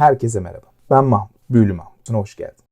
Herkese merhaba. Ben Mahmut. Büyülü Mahmut'una hoş geldin.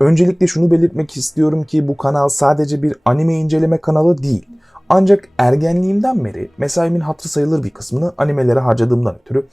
Öncelikle şunu belirtmek istiyorum ki bu kanal sadece bir anime inceleme kanalı değil. Ancak ergenliğimden beri mesaimin hatırı sayılır bir kısmını animelere harcadığımdan ötürü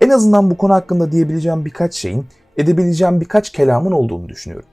en azından bu konu hakkında diyebileceğim birkaç şeyin, edebileceğim birkaç kelamın olduğunu düşünüyorum.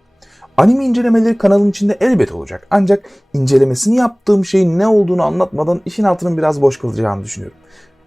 Anime incelemeleri kanalın içinde elbet olacak ancak incelemesini yaptığım şeyin ne olduğunu anlatmadan işin altının biraz boş kalacağını düşünüyorum.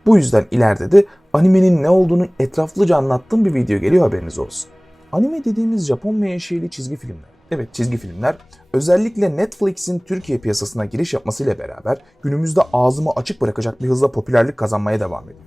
Bu yüzden ileride de animenin ne olduğunu etraflıca anlattığım bir video geliyor haberiniz olsun. Anime dediğimiz Japon menşeli çizgi filmler. Evet çizgi filmler özellikle Netflix'in Türkiye piyasasına giriş yapmasıyla beraber günümüzde ağzımı açık bırakacak bir hızla popülerlik kazanmaya devam ediyor.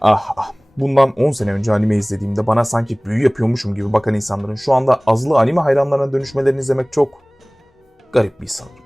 Ah ah bundan 10 sene önce anime izlediğimde bana sanki büyü yapıyormuşum gibi bakan insanların şu anda azılı anime hayranlarına dönüşmelerini izlemek çok garip bir sanırım.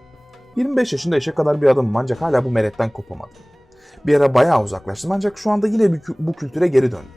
25 yaşında yaşa kadar bir adamım ancak hala bu meretten kopamadım. Bir ara bayağı uzaklaştım ancak şu anda yine bu kültüre geri döndüm.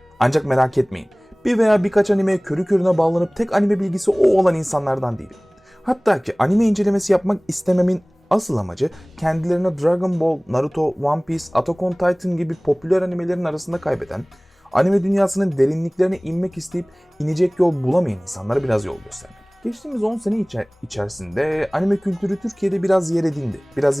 Ancak merak etmeyin. Bir veya birkaç animeye körü körüne bağlanıp tek anime bilgisi o olan insanlardan değilim. Hatta ki anime incelemesi yapmak istememin asıl amacı kendilerine Dragon Ball, Naruto, One Piece, Attack on Titan gibi popüler animelerin arasında kaybeden, anime dünyasının derinliklerine inmek isteyip inecek yol bulamayan insanlara biraz yol göstermek. Geçtiğimiz 10 sene içe- içerisinde anime kültürü Türkiye'de biraz yer edindi. Biraz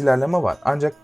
ilerleme var ancak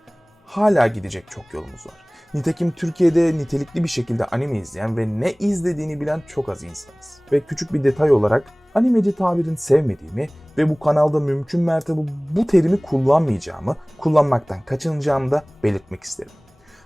hala gidecek çok yolumuz var. Nitekim Türkiye'de nitelikli bir şekilde anime izleyen ve ne izlediğini bilen çok az insanız. Ve küçük bir detay olarak animeci tabirini sevmediğimi ve bu kanalda mümkün mertebe bu terimi kullanmayacağımı, kullanmaktan kaçınacağımı da belirtmek isterim.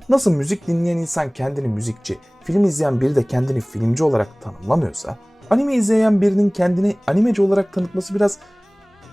Nasıl müzik dinleyen insan kendini müzikçi, film izleyen biri de kendini filmci olarak tanımlamıyorsa, anime izleyen birinin kendini animeci olarak tanıtması biraz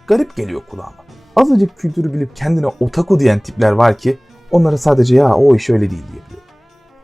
garip geliyor kulağıma. Azıcık kültürü bilip kendine otaku diyen tipler var ki onlara sadece ya o iş öyle değil diyebiliyor.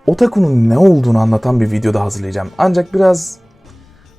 Otaku'nun ne olduğunu anlatan bir video da hazırlayacağım. Ancak biraz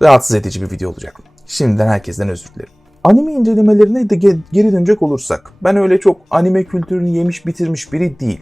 rahatsız edici bir video olacak. Şimdiden herkesten özür dilerim. Anime incelemelerine de ge- geri dönecek olursak, ben öyle çok anime kültürünü yemiş bitirmiş biri değil.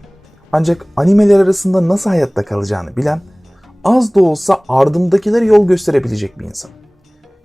Ancak animeler arasında nasıl hayatta kalacağını bilen, az da olsa ardımdakilere yol gösterebilecek bir insan.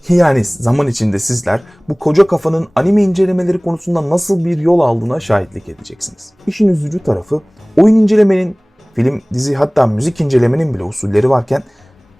Yani zaman içinde sizler bu koca kafanın anime incelemeleri konusunda nasıl bir yol aldığına şahitlik edeceksiniz. İşin üzücü tarafı oyun incelemenin, film, dizi hatta müzik incelemenin bile usulleri varken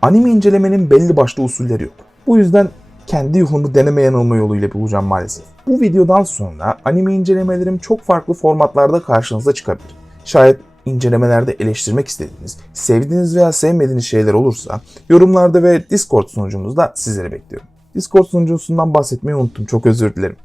anime incelemenin belli başlı usulleri yok. Bu yüzden kendi yolumu deneme yanılma yoluyla bulacağım maalesef. Bu videodan sonra anime incelemelerim çok farklı formatlarda karşınıza çıkabilir. Şayet incelemelerde eleştirmek istediğiniz, sevdiğiniz veya sevmediğiniz şeyler olursa yorumlarda ve Discord sunucumuzda sizleri bekliyorum. Discord sunucusundan bahsetmeyi unuttum. Çok özür dilerim.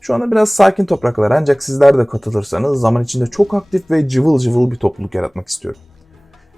Şu anda biraz sakin topraklar ancak sizler de katılırsanız zaman içinde çok aktif ve cıvıl cıvıl bir topluluk yaratmak istiyorum.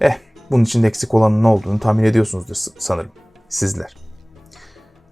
Eh, bunun içinde eksik olanın ne olduğunu tahmin ediyorsunuzdur sanırım. Sizler.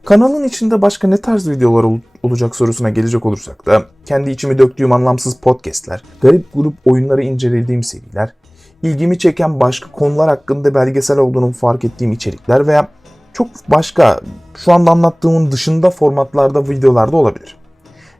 Kanalın içinde başka ne tarz videolar ol- olacak sorusuna gelecek olursak da kendi içimi döktüğüm anlamsız podcastler, garip grup oyunları incelediğim seriler, ilgimi çeken başka konular hakkında belgesel olduğunu fark ettiğim içerikler veya çok başka şu anda anlattığımın dışında formatlarda videolarda olabilir.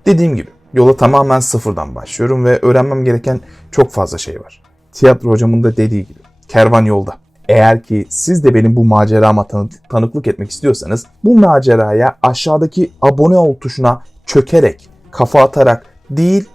Dediğim gibi yola tamamen sıfırdan başlıyorum ve öğrenmem gereken çok fazla şey var. Tiyatro hocamın da dediği gibi kervan yolda. Eğer ki siz de benim bu macerama tanı- tanıklık etmek istiyorsanız bu maceraya aşağıdaki abone ol tuşuna çökerek, kafa atarak değil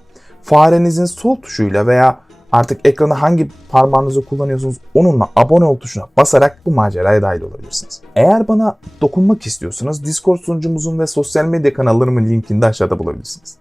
farenizin sol tuşuyla veya artık ekrana hangi parmağınızı kullanıyorsunuz onunla abone ol tuşuna basarak bu maceraya dahil olabilirsiniz. Eğer bana dokunmak istiyorsanız Discord sunucumuzun ve sosyal medya kanallarımın linkini de aşağıda bulabilirsiniz.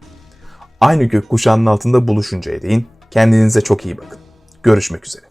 Aynı gökkuşağının altında buluşuncaya değin kendinize çok iyi bakın. Görüşmek üzere.